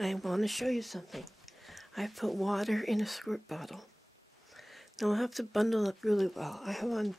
I want to show you something. I put water in a squirt bottle. Now I'll have to bundle up really well. I have on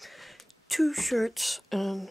two shirts, um,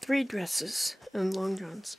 three dresses, and long johns.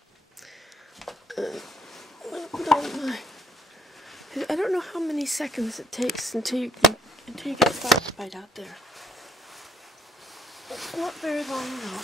I'm gonna put on my. I don't know how many seconds it takes until you can, until you get frostbite out there. It's not very long now.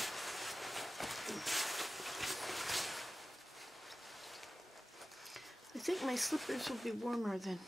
I think my slippers will be warmer than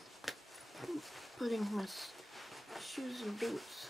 putting my shoes and boots.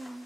Um,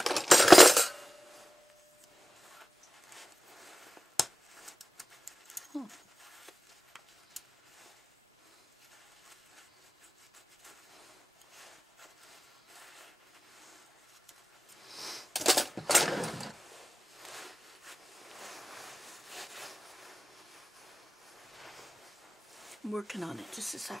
working on it. Just a sec.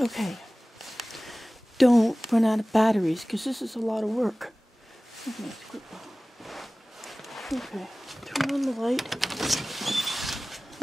Okay. Don't run out of batteries because this is a lot of work. Okay. Turn on the light.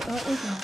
Out we go.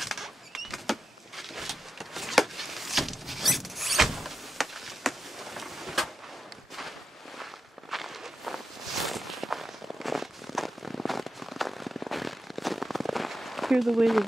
Hear the way the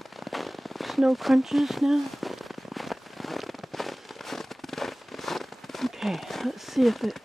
snow crunches now? Okay, let's see if it,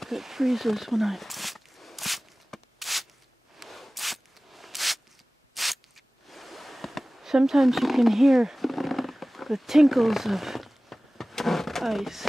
if it freezes when I... Sometimes you can hear the tinkles of ice.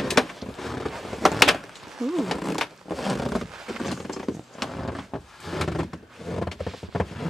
Ooh.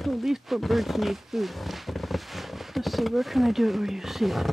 Oh, these poor birds need food. Let's see, where can I do it where you see it?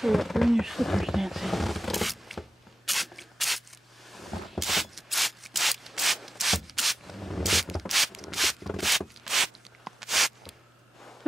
So you're your slippers dancing.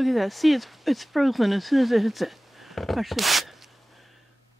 Look at that. See, it's it's frozen as soon as it hits it. Watch this.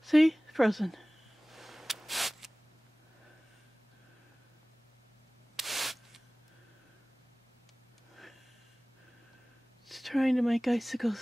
See? It's frozen. It's trying to make icicles.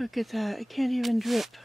Look at that. It can't even drip.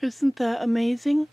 Isn't that amazing?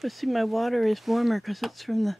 But see, my water is warmer because it's from the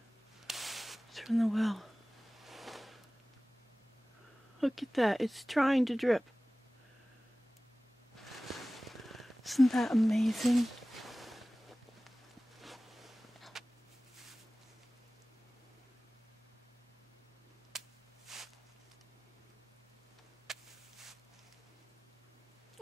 it's from the well. Look at that. It's trying to drip. Isn't that amazing?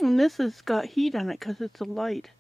And this has got heat on it because it's a light.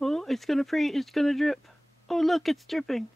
Oh, it's gonna pre it's gonna drip. Oh look, it's dripping.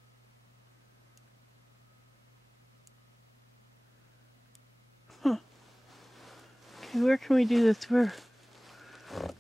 Where can we do this where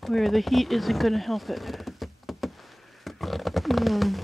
where the heat isn't going to help it? Mm.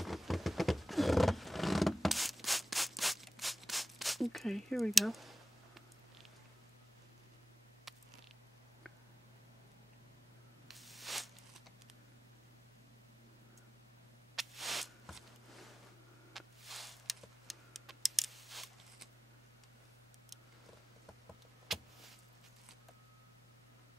Okay, here we go.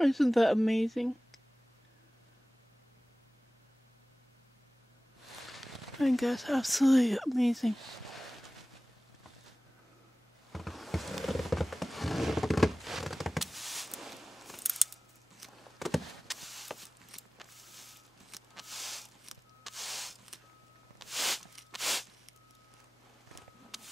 Isn't that amazing? I that's absolutely amazing.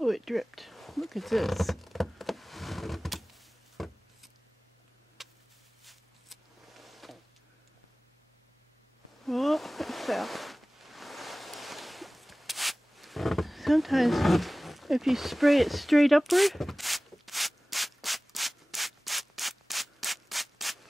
Oh, it dripped. At this. Oh, it fell. Sometimes, if you spray it straight upward,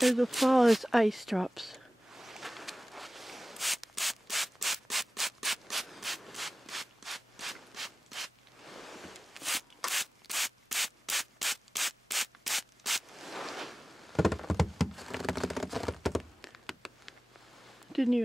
it'll fall as ice drops.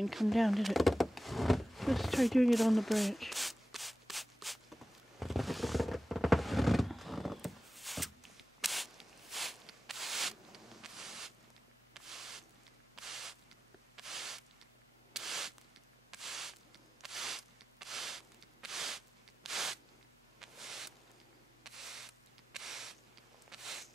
Even come down, did it? Let's try doing it on the branch.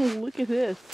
Look at this.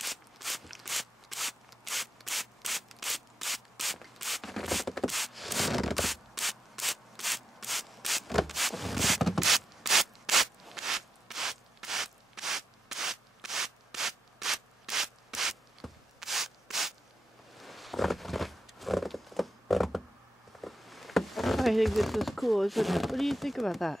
I think this is cool, isn't it? What do you think about that?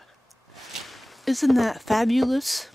Isn't that fabulous?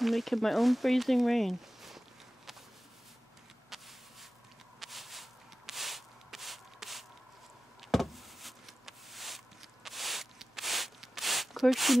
I'm making my own freezing rain.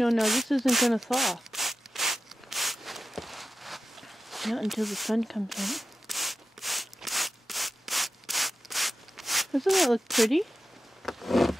Know now this isn't going to thaw. Not until the sun comes out. Doesn't that look pretty? Look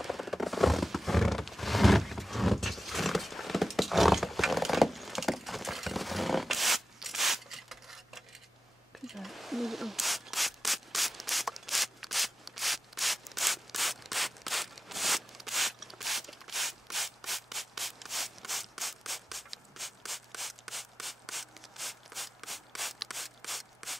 at that. Look at- oh.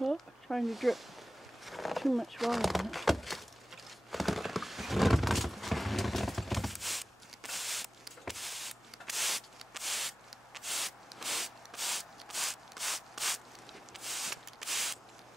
Oh, trying to drip too much water on it.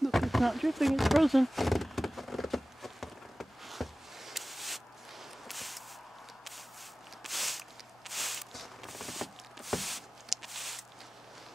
Look, it's not dripping, it's frozen.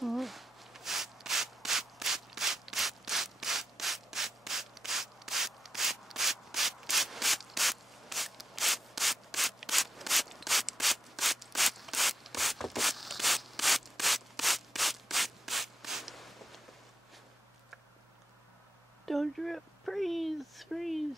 Oh. Don't drip. Freeze. Freeze.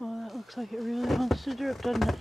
Well, that looks like it really wants to drip, doesn't it?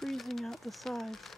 Freezing out the sides.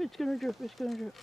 It's gonna drip, it's gonna drip.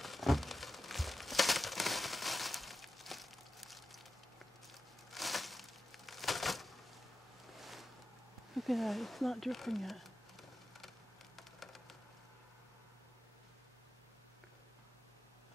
Look at that, it's not dripping yet.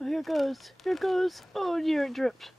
Oh, here it goes, here it goes. Oh dear, it dripped.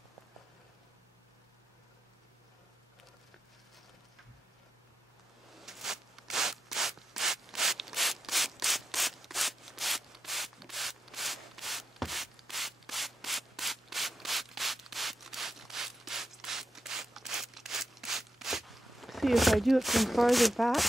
See, if I do it from farther back,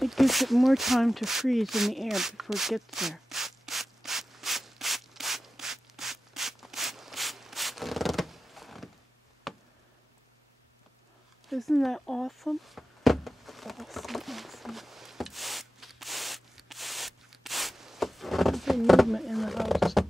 it gives it more time to freeze in the air before it gets there. Isn't that awesome? Awesome, awesome. There's movement in the house.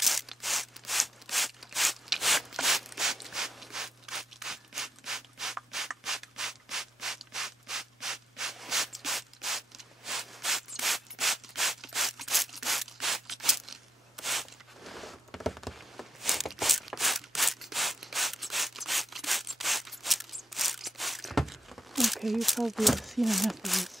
Okay, you probably have seen enough of this.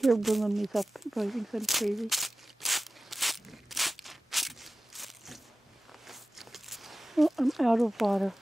Here, Willem is up. He probably thinks I'm crazy. Oh, I'm out of water.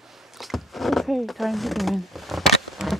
Okay, time to go in.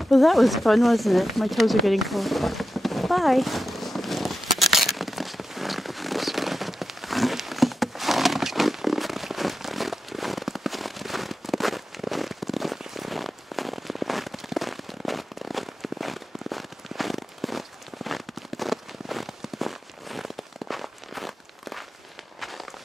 Well, that was fun, wasn't it? My toes are getting cold. Bye.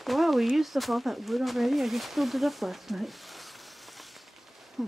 Wow, we used up all that wood already. I just filled it up last night. Hmm.